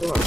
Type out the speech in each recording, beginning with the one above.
come on.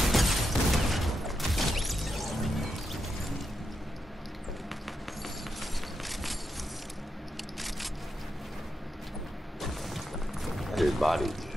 His body.